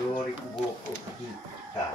teórico, vou aqui, tá.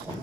ini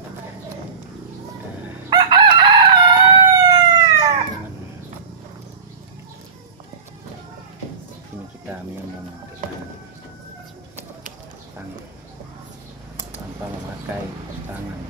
kita minum pisang tanpa memakai tangan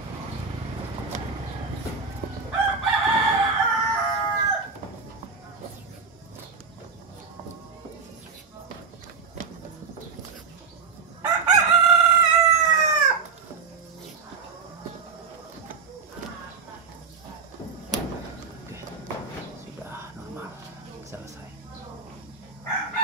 ください。